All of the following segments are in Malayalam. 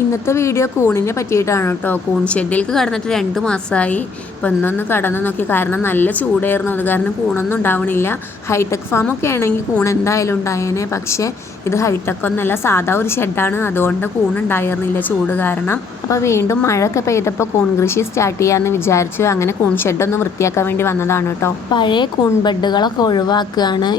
ഇന്നത്തെ വീഡിയോ കൂണിനെ പറ്റിയിട്ടാണ് കേട്ടോ. കൂൺ ഷെഡിലേക്ക് കടന്നിട്ട് രണ്ട് മാസമായി. ഇപ്പം ഇന്നൊന്ന് കടന്ന് നോക്കി കാരണം നല്ല ചൂടായിരുന്നു. അത് കാരണം കൂണൊന്നും ഉണ്ടാവണില്ല. ഹൈടെക് ഫാമൊക്കെ ആണെങ്കിൽ കൂൺ എന്തായാലും ഉണ്ടായേനെ. പക്ഷേ ഇത് ഹൈടെക് ഒന്നല്ല സാധാ ഒരു ഷെഡാണ്. അതുകൊണ്ട് കൂണുണ്ടായിരുന്നില്ല ചൂട് കാരണം. അപ്പോൾ വീണ്ടും മഴയൊക്കെ പെയ്തപ്പോൾ കൂൺ കൃഷി സ്റ്റാർട്ട് ചെയ്യാമെന്ന് വിചാരിച്ചു. അങ്ങനെ കൂൺ ഷെഡൊന്ന് വൃത്തിയാക്കാൻ വേണ്ടി വന്നതാണ് കേട്ടോ. പഴയ കൂൺ ബെഡുകളൊക്കെ ഒഴിവാക്കുകയാണ്.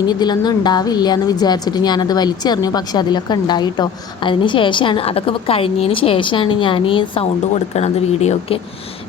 ഇനി ഇതിലൊന്നും ഉണ്ടാവില്ല എന്ന് വിചാരിച്ചിട്ട് ഞാനത് വലിച്ചെറിഞ്ഞു. പക്ഷെ അതിലൊക്കെ ഉണ്ടായി കേട്ടോ അതിന് ശേഷമാണ് അതൊക്കെ കഴിഞ്ഞതിന് ശേഷമാണ് ഞാൻ ഈ സൗണ്ട് കൊടുക്കണത് വീഡിയോയ്ക്ക്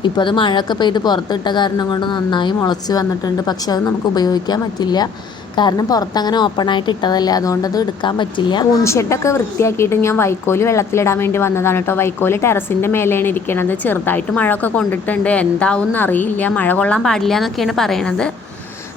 ഇപ്പോൾ അത് മഴയൊക്കെ പെയ്ത് പുറത്തിട്ട കാരണം കൊണ്ട് നന്നായി മുളച്ച് വന്നിട്ടുണ്ട്. പക്ഷെ അത് നമുക്ക് ഉപയോഗിക്കാൻ പറ്റില്ല. കാരണം പുറത്തങ്ങനെ ഓപ്പൺ ആയിട്ട് ഇട്ടതല്ലേ. അതുകൊണ്ട് അത് എടുക്കാൻ പറ്റില്ല. ഊൺഷെഡൊക്കെ ഷെഡൊക്കെ വൃത്തിയാക്കിയിട്ട് ഞാൻ വൈക്കോൽ വെള്ളത്തിലിടാൻ വേണ്ടി വന്നതാണ് കേട്ടോ. വൈക്കോൽ ടെറസിന്റെ മേലെയാണ് ഇരിക്കണത്. ചെറുതായിട്ട് മഴയൊക്കെ കൊണ്ടിട്ടുണ്ട്. എന്താവും അറിയില്ല മഴ കൊള്ളാൻ പാടില്ല എന്നൊക്കെയാണ് പറയണത്.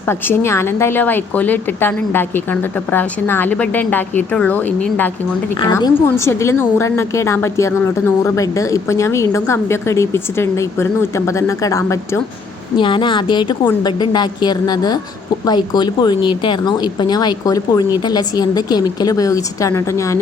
പക്ഷേ ഞാൻ എന്തായാലും വൈക്കോൽ ഇട്ടിട്ടാണ് ഉണ്ടാക്കിയിരിക്കണത് കേട്ടോ. പ്രാവശ്യം നാല് ബെഡ് ഉണ്ടാക്കിയിട്ടുള്ളൂ. ഇനി ഉണ്ടാക്കിക്കൊണ്ടിരിക്കണം. ആദ്യം കൂൺഷെഡിൽ നൂറെണ്ണൊക്കെ ഇടാൻ പറ്റിയായിരുന്നു കേട്ടോ. നൂറ് ബെഡ് ഇപ്പോൾ ഞാൻ വീണ്ടും കമ്പിയൊക്കെ ഇടിയിപ്പിച്ചിട്ടുണ്ട്. ഇപ്പോൾ ഒരു നൂറ്റമ്പതെണ്ണൊക്കെ ഇടാൻ പറ്റും. ഞാൻ ആദ്യമായിട്ട് കൂൺ ബെഡ് ഉണ്ടാക്കിയിരുന്നത് വൈക്കോൽ പുഴുങ്ങിയിട്ടായിരുന്നു. ഇപ്പം ഞാൻ വൈക്കോൽ പുഴുങ്ങിയിട്ടല്ല ചെയ്യുന്നത് കെമിക്കൽ ഉപയോഗിച്ചിട്ടാണ് കേട്ടോ ഞാൻ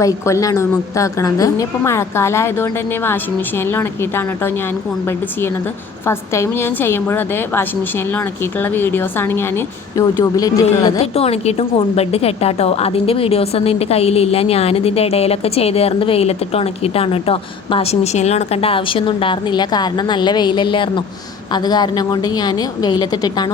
വൈക്കോലിനാണ് വിമുക്താക്കണത് പിന്നെ ഇപ്പോൾ മഴക്കാലം ആയതുകൊണ്ട് തന്നെ വാഷിംഗ് മെഷീനിൽ ഉണക്കിയിട്ടാണ് കേട്ടോ ഞാൻ കൂൺ ബെഡ് ചെയ്യണത്. ഫസ്റ്റ് ടൈം ഞാൻ ചെയ്യുമ്പോഴും അതേ വാഷിംഗ് മെഷീനിൽ ഉണക്കിയിട്ടുള്ള വീഡിയോസാണ് ഞാൻ യൂട്യൂബിൽ ഇട്ടിട്ടുള്ളത്. ഇട്ട് ഉണക്കിയിട്ടും കൂൺ ബെഡ് കെട്ടാട്ടോ അതിന്റെ വീഡിയോസ് ഒന്നും എന്റെ കയ്യിലില്ല. ഞാൻ ഇതിന്റെ ഇടയിലൊക്കെ ചെയ്ത് തരുന്നത് വെയിലത്തിട്ട് ഉണക്കിയിട്ടാണ് കേട്ടോ വാഷിംഗ് മെഷീനിൽ ഉണക്കേണ്ട ആവശ്യമൊന്നും ഉണ്ടായിരുന്നില്ല. കാരണം നല്ല വെയിലല്ലായിരുന്നു. അത് കാരണം കൊണ്ട് ഞാൻ വെയിലത്തിട്ടിട്ടാണ്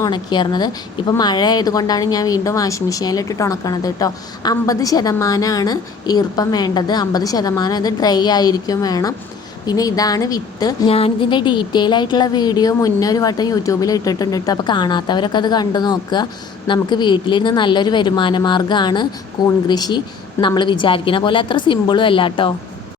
ഉണക്കിയിരുന്നത് ഇപ്പം മഴ ആയതുകൊണ്ടാണ് ഞാൻ വീണ്ടും വാഷിംഗ് മെഷീനിലിട്ടിട്ട് ഉണക്കണത് കേട്ടോ. അമ്പത് ശതമാനമാണ് ഈർപ്പം വേണ്ടത്. അമ്പത് ശതമാനം അത് ഡ്രൈ ആയിരിക്കും വേണം. പിന്നെ ഇതാണ് വിത്ത്. ഞാനിതിന്റെ ഡീറ്റെയിൽ ആയിട്ടുള്ള വീഡിയോ മുന്നേ ഒരു വട്ടം യൂട്യൂബിൽ ഇട്ടിട്ടുണ്ട് കേട്ടോ. അപ്പോൾ കാണാത്തവരൊക്കെ അത് കണ്ടു നോക്കുക. നമുക്ക് വീട്ടിലിരുന്ന് നല്ലൊരു വരുമാന മാർഗമാണ് കൂൺ കൃഷി. നമ്മൾ വിചാരിക്കുന്ന പോലെ അത്ര സിമ്പിളും അല്ല കേട്ടോ.